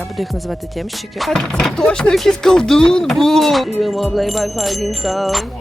Я буду їх називати тємщики. Точно якийсь колдун був.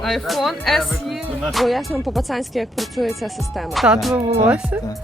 iPhone SE. Пояснюємо по-пацанськи, як працює ця система. Татове волосся.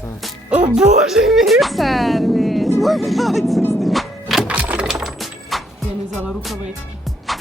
О боже мій. Сервіс. Я не взяла рукавички.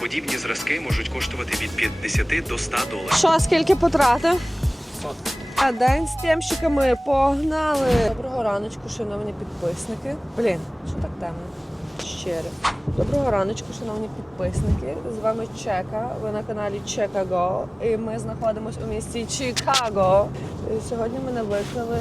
Подібні зразки можуть коштувати від 50 до 100 доларів. Що, скільки потратив? А день з тємщиками погнали. Доброго раночку, шановні підписники. Блін, що так темно? Щиро. Доброго раночку, шановні підписники. З вами Чека. Ви на каналі Чекаго. І ми знаходимося у місті Чикаго. І сьогодні мене виклали.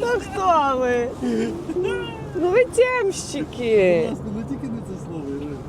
Та хто ви? Ну ви тємщики. Ну не тільки не це слово.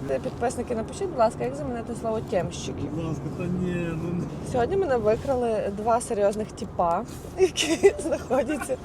Ти, Підписники, напишіть, будь ласка, як замінити слово тємщики. Будь ласка, та ні, ну. Сьогодні мене викрали два серйозних тіпа, які знаходяться.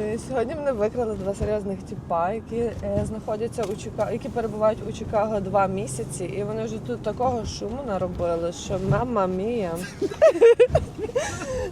Е, Сьогодні мене викрали два серйозних тіпа, які е, знаходяться у Чикаго, які перебувають у Чикаго два місяці, і вони вже тут такого шуму наробили, що мама мія.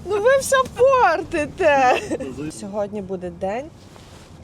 Ну ви все портите. Сьогодні буде день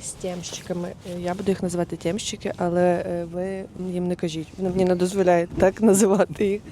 з тємщиками. Е, Я буду їх називати тємщики, але е, ви їм не кажіть. Вони мені не дозволяють так називати їх.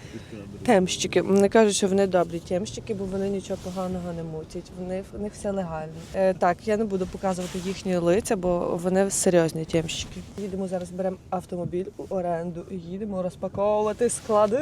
Темщики. Вони кажуть, що вони добрі тємщики, бо вони нічого поганого не мутять. Вони в них все легально. Е, так, я не буду показувати їхні лиця, бо вони серйозні тємщики. Їдемо зараз, беремо автомобіль у оренду і їдемо розпаковувати склади.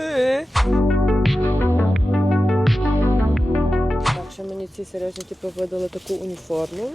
Так, що мені ці серйозні типу видали таку уніформу,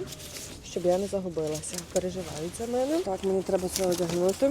щоб я не загубилася. Переживають за мене. Так, мені треба це одягнути.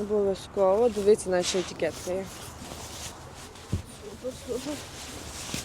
Обов'язково. Дивіться, наші етикетки є.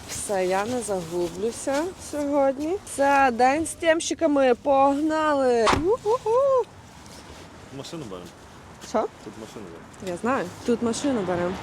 Все, я не загублюся сьогодні. Це день з тємщиками. Погнали! У-ху-ху. Машину беремо. Що? Тут машину беремо. Я знаю. Тут машину беремо.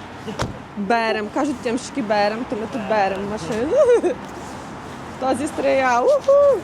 Берем. Кажуть, тємщики берем, то ми тут беремо машину. Хто зістріляв? Уху!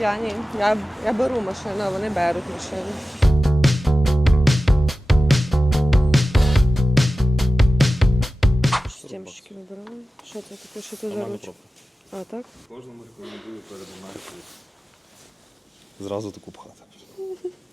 Я ні. Я, я беру машину, а вони беруть машину. Ми беремо? Що це таке? Що це за Нормальна ручка? пробка. А, так? Кожному рекомендую передумати. Зразу таку пхати.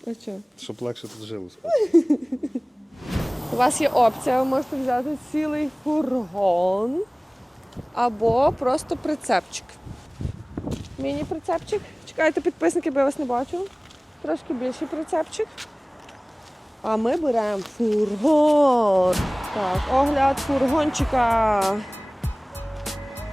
А що? Щоб легше тут жило. У вас є опція, ви можете взяти цілий фургон або просто прицепчик. Міні-прицепчик. Чекайте, підписники, бо я вас не бачу. Трошки більший прицепчик. А ми беремо фургон. Так, огляд фургончика.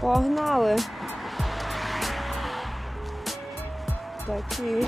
Погнали. Такий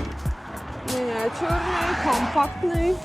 мініатюрний, компактний.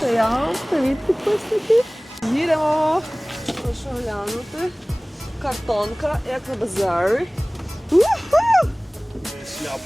Це я. Привіт, підписники. Їдемо. Прошу глянути. Картонка, як на базарі.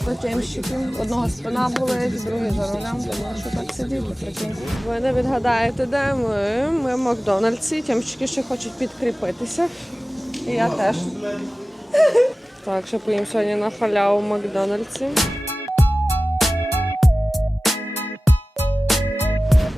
Потімщики. Одного спина болить, другий за рулем, тому що так сидіти, прикинь. Ви не відгадаєте, де ми. Ми в Макдональдсі, тімщики ще хочуть підкріпитися. І я теж. Так, що поїм сьогодні на халяву в Макдональдсі.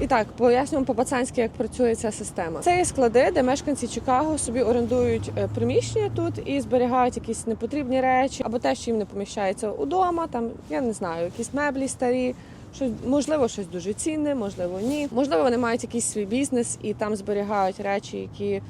Так, пояснюємо по-пацанськи, як працює ця система. Це є склади, де мешканці Чикаго собі орендують е, приміщення тут і зберігають якісь непотрібні речі або те, що їм не поміщається удома. Там я не знаю, якісь меблі старі. Щось можливо, щось дуже цінне, можливо, ні. Можливо, вони мають якийсь свій бізнес і там зберігають речі, які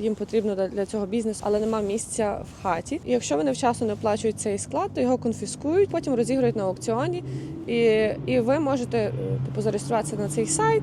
їм потрібно для- цього бізнесу, але нема місця в хаті. І якщо вони вчасно не оплачують цей склад, то його конфіскують, потім розіграють на аукціоні, і, і ви можете е, типу зареєструватися на цей сайт.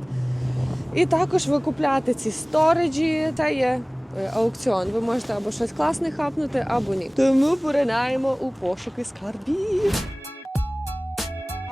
І також викупляти ці сториджі, та є е, аукціон. Ви можете або щось класне хапнути, або ні. Тому поринаємо у пошуки скарбів.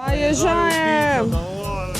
Заїжджаємо!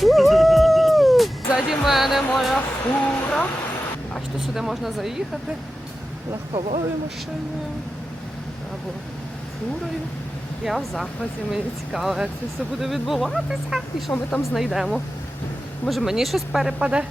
Уху! Ззаді мене моя фура. Бачите, сюди можна заїхати легковою машиною або фурою. Я в захваті, мені цікаво, як це все буде відбуватися і що ми там знайдемо. Може мені щось перепаде.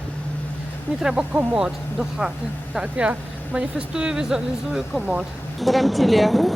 Мені треба комод до хати. Так, я маніфестую, візуалізую комод. Беремо тілегу.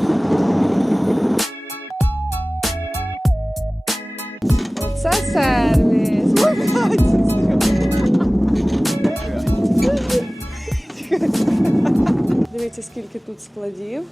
Оце сервіс. Дивіться, скільки тут складів.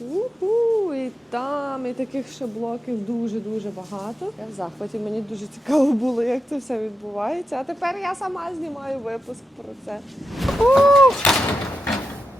Уху, і там, і таких ще блоків дуже-дуже багато. Я в захваті, мені дуже цікаво було, як це все відбувається. А тепер я сама знімаю випуск про це. Ух!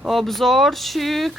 Обзорчик.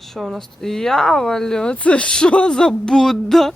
Що у нас тут? Я валю, це що за Будда?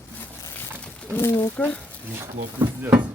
Ну-ка. Ну, хлопець. Якось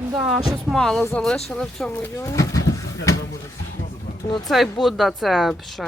Да, щось мало залишили в цьому юні. Ну цей Будда це ще.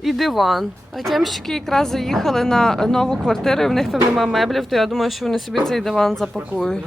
І диван. А тямщики якраз заїхали на нову квартиру, і в них там немає меблів, то я думаю, що вони собі цей диван запакують.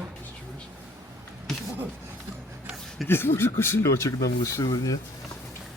Якийсь може кошельочок нам лишили, ні?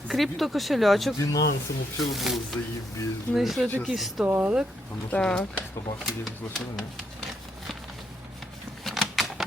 Крипто кошельочок. Фінансом взагалі було заєбісь. Знайшли такий столик. Так. Табак тоді лишили, ні?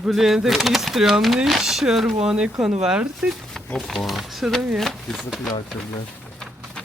Блін, такий стрьомний червоний конвертик. Опа, Що там є? якісь закляття, блядь.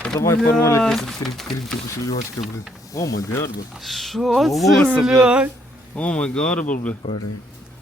А давай Бля. пароль якийсь крім, крім того кошельочка, блядь. О май гарбор. Що Волосся, це, блядь? О май гарбор, блядь.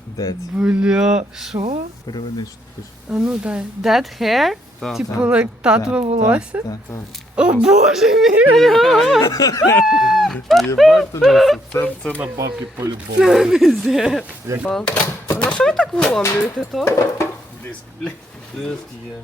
Дед. Бля, що? Переведи, що ти пишеш. А ну дай. Dead hair? Так, Типу, так, like татове Так, волосся? так, так. так. О боже мій! Єбать, Леся, це, це на бабки по-любому. Це пиздец. Як- А на що ви так виломлюєте то? Диск, блядь. Диск є.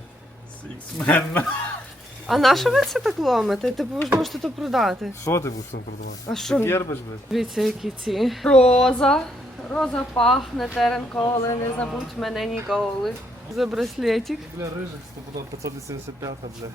Сіксмен. А на що ви це так ломите? Типу ви ж можете то продати. Що ти будеш там продавати? А що? Ти гербиш, блядь? Дивіться, які ці. Роза. Роза пахне терен коли, не забудь мене ніколи. За браслетик. Бля, рижик, стопудов 575, бля.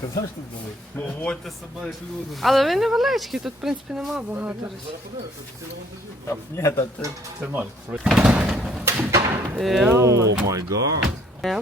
Казав, що були? Поводьте себе як люди. Але він невеличкий, тут в принципі нема багато речей. Ні, та це, це ноль. Йома. май гад. Е.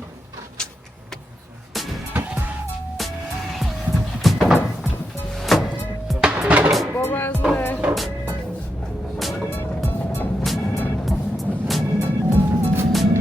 Повезли.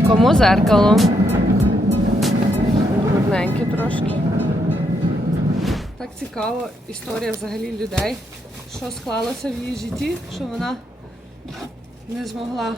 Кому зеркало? Брудненьке трошки. Так цікаво історія взагалі людей, що склалося в її житті, що вона не змогла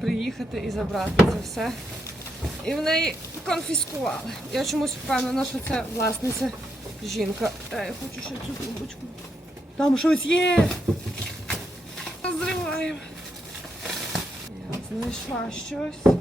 приїхати і забрати це все. І в неї конфіскували. Я чомусь впевнена, що це власниця жінка. Е, я хочу ще цю трубочку. Там щось є. Розриваємо. Я знайшла щось.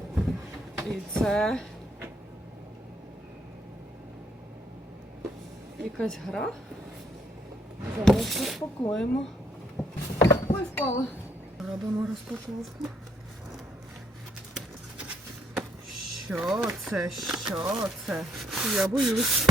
І це. Якась гра. Зараз розпакуємо. Ой, впала. Робимо розпаковку. Що це? Що це? Я боюсь.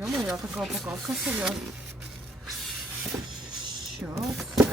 Я моя така упаковка серйозна. Що це?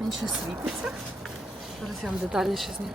Він ще світиться? Зараз я вам детальніше зніму.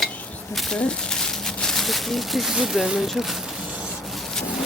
Щось таке. Такий якийсь будиночок.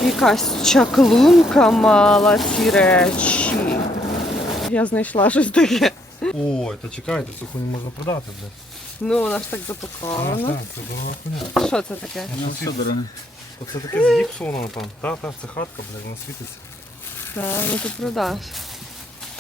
Якась чаклунка мала ці речі. Я знайшла щось таке. Ой, та чекайте, цю хуйню можна продати, блядь. Ну, вона ж так запакована. так, це дорога хуйня. Що це таке? Ну, що, дороге? Оце таке з гіпсу воно там. Та, та, це хатка, блядь, вона світиться. Так, ну ти продаш.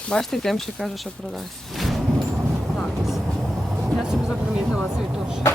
Бачите, тим ще каже, що продасть. Так. Я собі запримітила цей турш.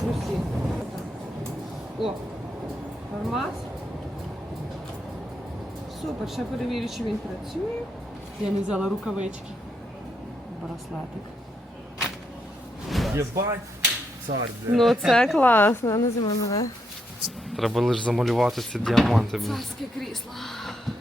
Плюсі. О! Формат. Супер, ще перевірю, чи він працює. Я не взяла рукавички. Браслетик. Єбать! Цар. Ну це класно, не зима мене. Треба лише замалювати ці діаманти. Царське крісло.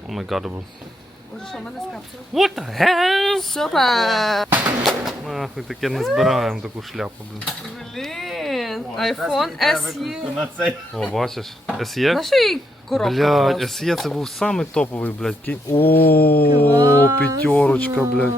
О май гад, блядь. Боже, що в мене з? What the hell? Супер! Нахуй таке не збираємо таку шляпу, блін. Блін, iPhone SE. На цей. О, бачиш? SE? На що їй коробка? Блядь, просто? SE це був самий топовий, блядь. Кі- О, Класно. п'ятерочка, блядь.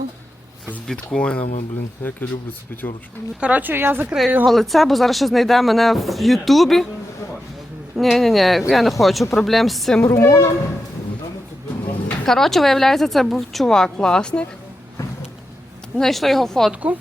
З біткоїнами, блін. Як я люблю цю п'ятерочку. Коротше, я закрию його лице, бо зараз ще знайде мене в Ютубі. Ні, ні, ні, я не хочу проблем з цим румуном. Коротше, виявляється, це був чувак, власник. Знайшли його фотку.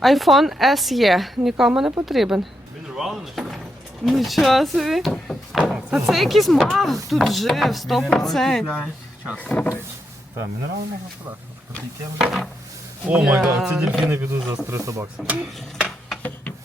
iPhone SE. Нікому не потрібен. Він рвалений? Нічого собі. Та це якийсь маг тут жив, 100%. Так, мінерали можна подати. О май гад, ці дельфіни підуть за 300 баксів.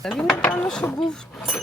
Він напевно, що був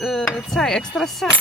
е, цей екстрасенс.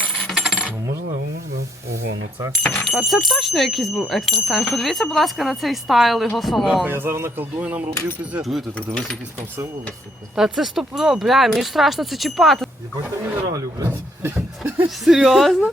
Ого, ну це. А це точно якийсь був екстрасенс. Подивіться, будь ласка, на цей стайл його Бляха, я салону. зараз наколдую нам рублів піздець. Чуєте, ти дивись якісь там символи, сука. Та це стопудово, бля, мені ж страшно це чіпати. Єбать ти мінералів, блядь. Серйозно?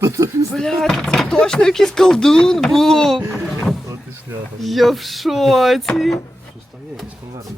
Бля, це точно якийсь колдун був. Я в шоці. Щось там є, якісь конверти.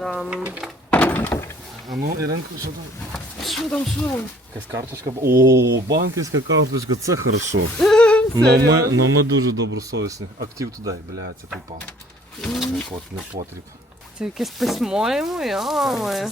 Да. А ну, Іринко, що там? Що там, що? Якась карточка. О, банківська карточка, це хорошо. Ну ми, ну ми дуже добросовісні. Актив туди, бля, це попав. Не, пот, не потріб. Це якесь письмо йому, йо-моє.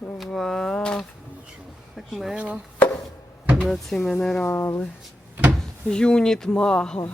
Вау, так мило. На ці мінерали. Юніт мага.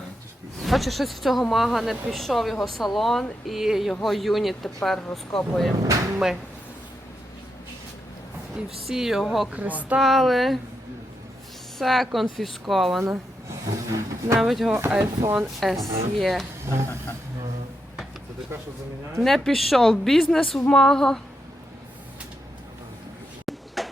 Бачу, щось в цього мага не пішов його салон і його юніт тепер розкопуємо ми. І всі його кристали. Все конфісковано. Навіть його iPhone SE. Не пішов бізнес в мага.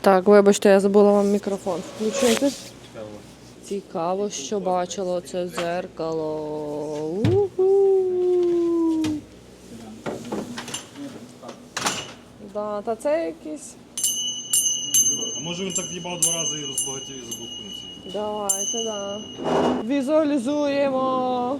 Так, вибачте, я забула вам мікрофон включити. Цікаво, що бачило це дзеркало. Уху. Да, та це якийсь. А може він так в'їбав два рази і розбагатів і забув функції? Давайте, да. Візуалізуємо.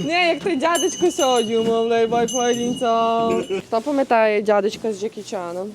Ні, як той дядечко сьогодні, мовляй, байфайдінця. Хто пам'ятає дядечка з Джекі Чаном?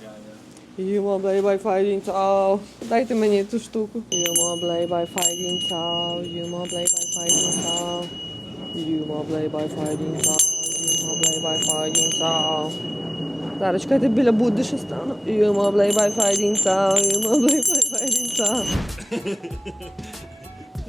Юма блей бай файдін цау. Дайте мені ту штуку. Юма блей бай файдін цау. Юма блей бай файдін цау. Юма блей бай файдін цау. Файдін цау. Зараз чекайте біля Будди ще стану. Юма блей файдін цау. Юма блей файдін цау.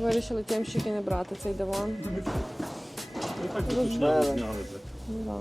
Вирішили тємщики не брати цей диван. Розбили. Ну.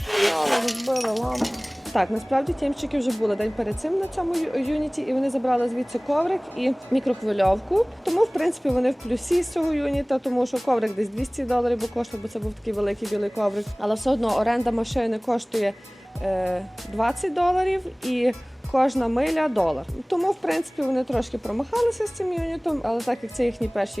Розбили лампу. Так, насправді тємщики вже були день перед цим на цьому юніті, і вони забрали звідси коврик і мікрохвильовку. Тому, в принципі, вони в плюсі з цього юніта, тому що коврик десь 200 доларів би коштував, бо це був такий великий білий коврик. Але все одно оренда машини коштує е, 20 доларів і кожна миля долар. Тому, в принципі, вони трошки промахалися з цим юнітом, але так як це їхні перші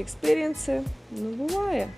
експірієнси, ну буває.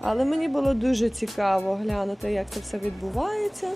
Але мені було дуже цікаво глянути, як це все відбувається.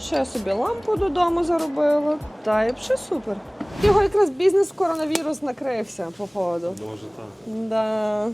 Ще собі лампу додому заробила. Та і ще супер. Його якраз бізнес коронавірус накрився, походу. Може так. Да.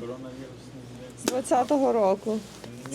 З 20-го року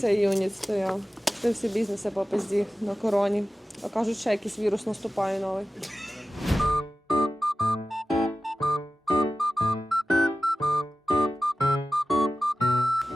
цей юніт стояв. Це всі бізнеси по пизді на короні. А кажуть, ще якийсь вірус наступає новий.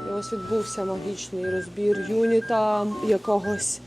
І ось відбувся магічний розбір юніта якогось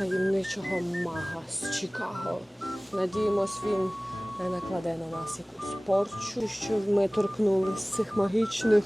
таємничого мага з Чикаго. Надіємось, він не накладе на нас якусь порчу, щоб ми торкнулись цих магічних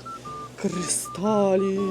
кристалів.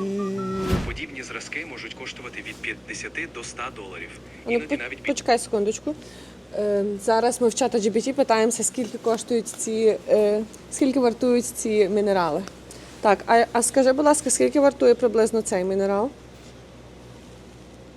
Подібні зразки можуть коштувати від 50 до 100 доларів. Ну, Іноді навіть під почекай секундочку. Е, зараз ми в чата GPT питаємося, скільки коштують ці, е, скільки вартують ці мінерали. Так, а, а скажи, будь ласка, скільки вартує приблизно цей мінерал?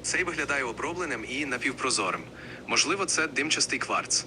Цей виглядає обробленим і напівпрозорим. Можливо, це димчастий кварц.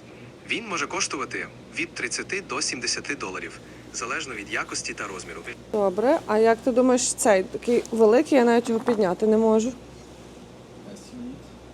Він може коштувати від 30 до 70 доларів, залежно від якості та розміру. Добре, а як ти думаєш, цей такий великий, я навіть його підняти не можу.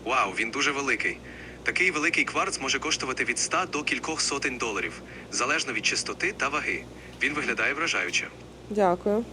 Вау, він дуже великий. Такий великий кварц може коштувати від 100 до кількох сотень доларів, залежно від чистоти та ваги. Він виглядає вражаюче. Дякую.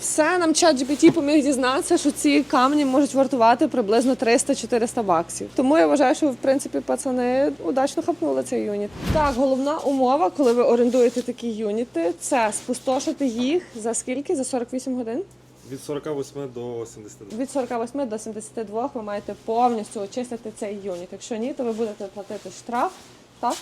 Все, нам чат GPT поміг дізнатися, що ці камні можуть вартувати приблизно 300-400 баксів. Тому я вважаю, що в принципі пацани удачно хапнули цей юніт. Так, головна умова, коли ви орендуєте такі юніти, це спустошити їх за скільки? За 48 годин? Від 48 до 72. Від 48 до 72 ви маєте повністю очистити цей юніт. Якщо ні, то ви будете платити штраф. Так?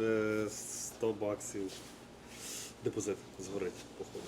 Е, 100 баксів. Депозит згорить, походу.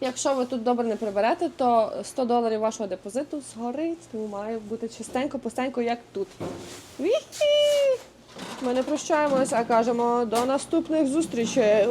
Якщо ви тут добре не приберете, то 100 доларів вашого депозиту згорить, тому має бути чистенько, пустенько, як тут. Віхі! Ми не прощаємось, а кажемо до наступних зустрічей.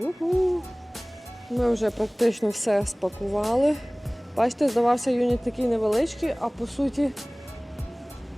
Уху. Ми вже практично все спакували. Бачите, здавався юніт такий невеличкий, а по суті,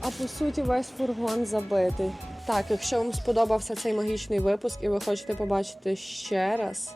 а по суті весь фургон забитий. Так, якщо вам сподобався цей магічний випуск і ви хочете побачити ще раз,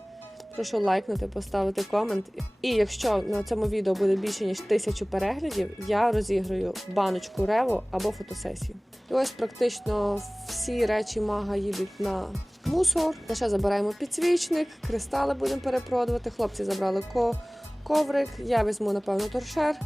прошу лайкнути, поставити комент. І якщо на цьому відео буде більше ніж тисячу переглядів, я розіграю баночку рево або фотосесію. І ось практично всі речі мага їдуть на мусор. Лише забираємо підсвічник, кристали будемо перепродувати. Хлопці забрали ко- коврик, я візьму, напевно, торшер.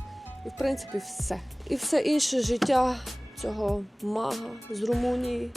І в принципі все. І все інше життя цього мага з Румунії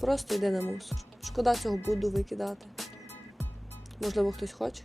просто йде на мусор. Шкода цього буду викидати. Можливо, хтось хоче.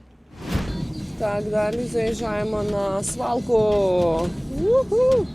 Так, далі заїжджаємо на свалку. Уху!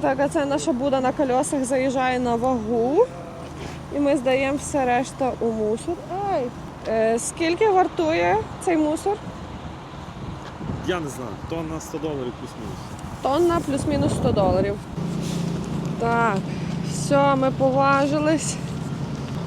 Так, а це наша буда на колесах заїжджає на вагу. І ми здаємо все решта у мусор. Ай! Е, скільки вартує цей мусор? Я не знаю, тонна 100 доларів плюс-мінус. Тонна плюс-мінус 100 доларів. Так, все, ми поважились.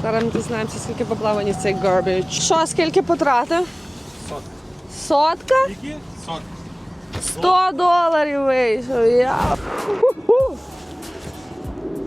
Зараз ми дізнаємося, скільки поплавані цей garbage. Що, скільки потратив? Сотка. Сотка? Які? Сотка. 100 доларів вийшов. Я.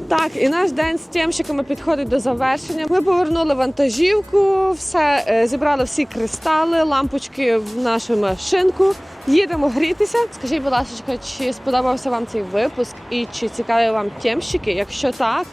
Так, і наш день з тємщиками підходить до завершення. Ми повернули вантажівку, все е, зібрали всі кристали, лампочки в нашу машинку. Їдемо грітися. Скажіть, будь ласка, чи сподобався вам цей випуск і чи цікаві вам тємщики? Якщо так,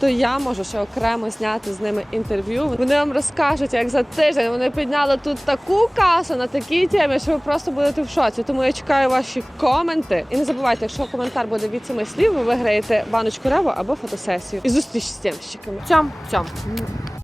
то я можу ще окремо зняти з ними інтерв'ю. Вони вам розкажуть, як за тиждень вони підняли тут таку касу на такій темі, що ви просто будете в шоці. Тому я чекаю ваші коменти. І не забувайте, якщо коментар буде від семи слів, ви виграєте баночку реву або фотосесію. І зустріч з тємщиками. Цям, цям.